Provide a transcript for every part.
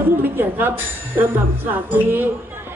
านผู้มีเกียรติครับลำดับฉากนี้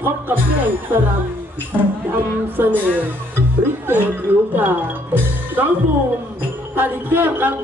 พบกับพี่เอกสรัมดำเสน่ห์ริเกผิวกาน้องบูมปาริเทพครับ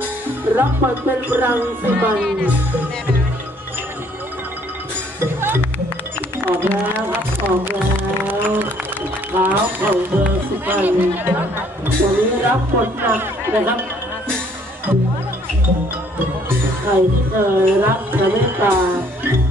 รับบทเป็นรังสิมันออกแล้วครับออกแล้วขาวของเบอร์สิบวันวันนี้รับบทหนักนะครับใครที่เคยรักและเมตตา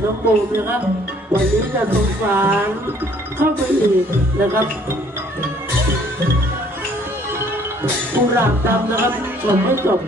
น้องบูมนะครับ วันนี้จะสงสารเข้าไปอีกนะครับผู้รามดำนะครับชมให้จบ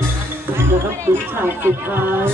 นะครับถึงฉากสุดท้าย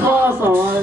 พ่อสอน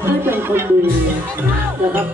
ให้เป็นคนดีนะครับ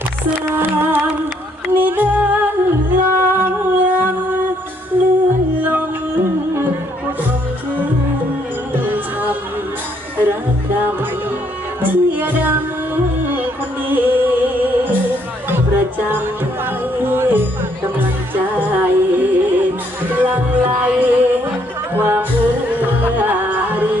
ความเอื้ออารี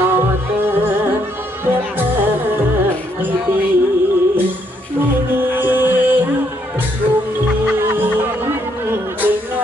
ต่อเติมเพื่อเพิ่มให้ดีไม่มีรุมไปไหน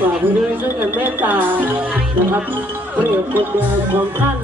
ฝากวันนี้ช่วยกันเมตตานะครับเพระเอคนเดียวของท่าน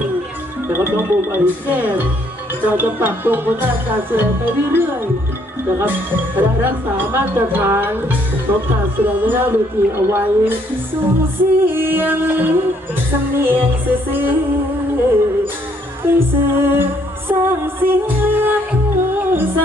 นะครับน้องบูมอริเทพเราจะปรับปรุงผลงาการแสดงไปเรื่อยๆ นะครับและรักษามาตรฐานของการแสดงในหน้าเวทีเอาไว้ส่งเสียงสำเนียงซื่อๆไปสื่อสร้างเสียงใส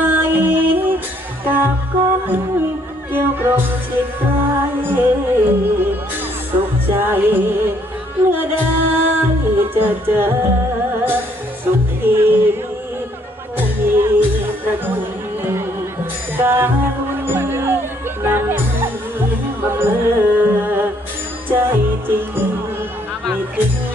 กับก้นเกี่ยวกรมชิดใกลสุขใจเมื่อได้เจอเจอสุขี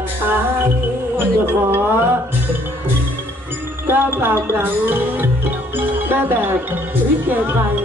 เปลี่ยนไปจะขอก้าวตามหลังแม่แบบวิเกไทย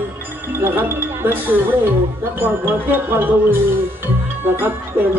นะครับนักสืบพระเอกนครพรเทพพรทวีนะครับเป็น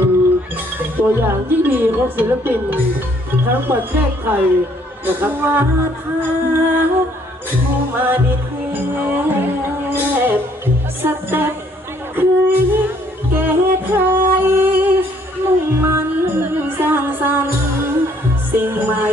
ตัวอย่างที่ดีของศิลปินทั้งประเทศไทยนะครับว่าถ้าผู้มาดีเทพสเต็ปคือเก๋ไทย สิ่งใหม่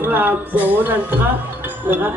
พรามโสนันทะนะครับ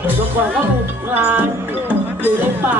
เมื่อก่อนเขาเป็นพรานอยู่ในป่า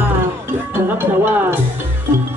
นะครับ แต่ว่า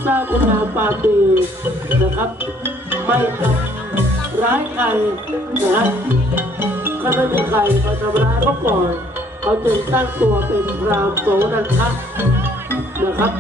สร้างคุณงามความดีนะครับ ไม่ทำร้ายใครนะครับถ้าไม่มีใครมาทำร้ายเขาก่อนเขาจึงตั้งตัวเป็นพรามโสนันทะนะครับ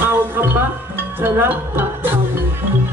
เอาธรรมะชนะตะธรรม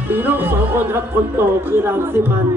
มีลูกสองคนครับ คนโตคือรังสิมัน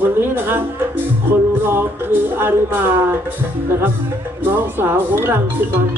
คนนี้นะครับ คนรองคืออาริมานะครับ น้องสาวของรังสิมัน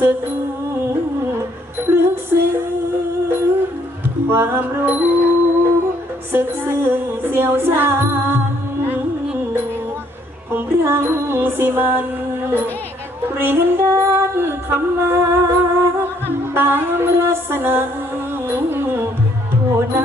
สึกลึกซึ้งความรู้สึกซึ้งเสียวสานผมรังสิมันเรียนด้านธรรมะตามรัศนังผู้น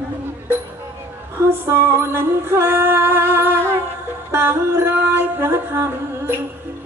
ำพ่อโซนั้นค่าตั้งรอยพระธรรม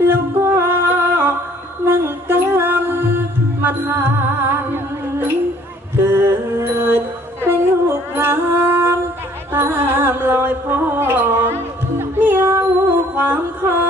แล้วก็ นั่งกำมาทานเกิดเป็นลูกงามตามรอยพ่อไม่เอาความขอ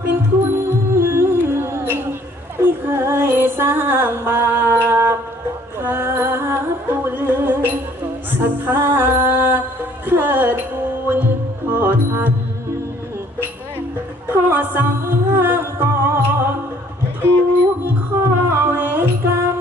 เป็นทุนไม่เคยสร้างบาปหาปุญศรัทธาเกิดบุญพ่อท่านพ่อสั่งก่อน ทุกข้อเวรกรรม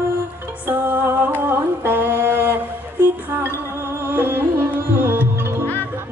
สอนแต่ที่ทำ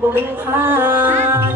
บุญทาน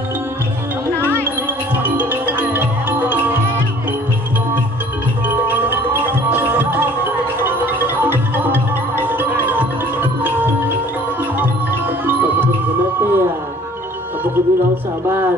ขอบคุณคุณพี่น้องชาวบ้าน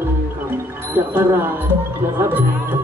จากตราดนะครับ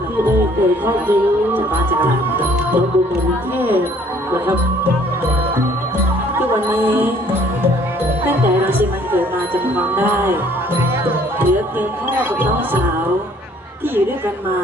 ที่ได้เกิดข้อจริงจากบ้านจากหลานของบุญเทพนะครับทุกวันนี้ตั้งแต่ราชิมันเกิดมาจนความได้ เหลือเพียงพ่อกับน้องสาว ที่อยู่ด้วยกันมา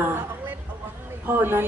พ่อนั้น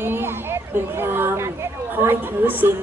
เป็นพรามคอยถือศีล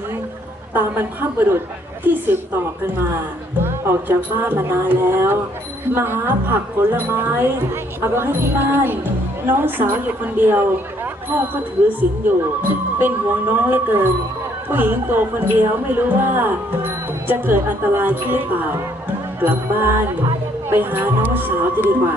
ตามบรรพบุรุษที่สืบต่อกันมา ออกจากบ้านมานานแล้ว มาหาผักผลไม้ เอาไปให้ที่บ้าน น้องสาวอยู่คนเดียว พ่อก็ถือศีลอยู่ เป็นห่วงน้องเหลือเกิน ผู้หญิงโตวคนเดียวไม่รู้ว่า จะเกิดอันตรายขึ้นหรือเปล่า กลับบ้านไปหาน้องสาวจะดีกว่า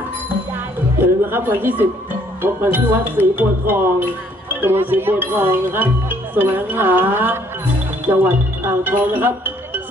อย่าลืมนะครับวันที่10พบกันที่วัดศรีบัวทองตำบลศรีบัวทองนะครับแสวงหาจังหวัดอ่างทองนะครับ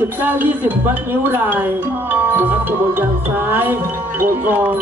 19-20 วัดนิ้วรายนะครับตำบลยางซ้ายบัวทอง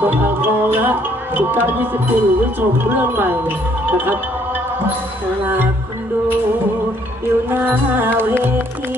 ตำบลอ่างทองนะฮะ19-20ปีหรือชมเรื่องใหม่นะครับตลาดคนดูอยู่หน้าเวที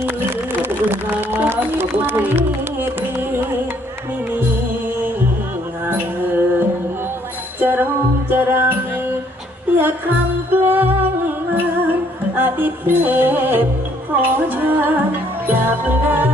ขอบคุณครับขอบคุณไม่ทีไม่มีงานเงินจะร้องจะรำอย่าคำแกล้งมันอดิเทพขอเชิญ อย่าไปนั้น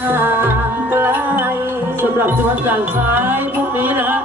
ห่างไกลสำหรับจังหวัดยางซ้ายพวกนี้นะฮะ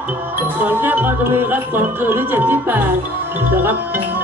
ก่อนแค่พอจะมีครับสองคืนที่7ที่8นะครับ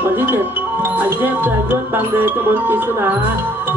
วันที่7อันเทพเดินยศบางเดชตำบลกฤษณา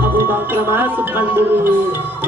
อำเภอบางประมาสุพรรณบุรี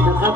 นะครับ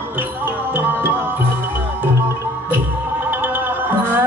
หา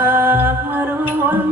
กมารวม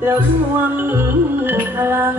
แล้วรวมพลัง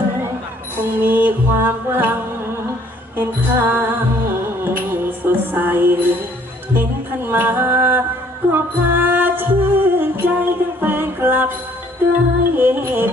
คงมี เห็นทางสดใส เห็นท่านมา ก็พาชื่นใจทั้งแฟนกลับใกล้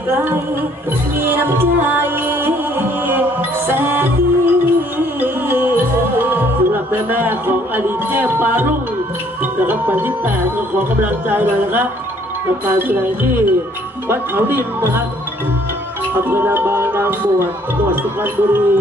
ไกลมีน้ำใจแสนดีสำหรับแม่แม่ๆของอดีตเทพปารุ่งนะครับวันที่8ก็ขอกำลังใจหน่อยนะครับกับการแสดงที่วัดเขาดินนะครับ อำเภอนาบางนางบวชจังหวัดสุพรรณบุรี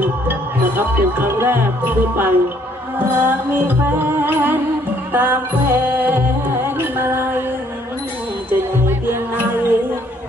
นะครับเป็นครั้งแรกที่ได้ไป หากมีแฟนตามแฟนมาลยจะเหนื่อยเพียงไหน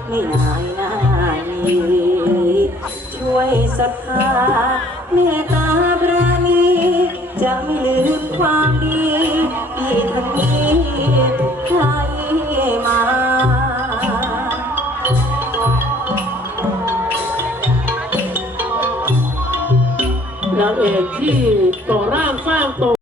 ไม่นายหน้านีช่วยศรัทธาเมตตา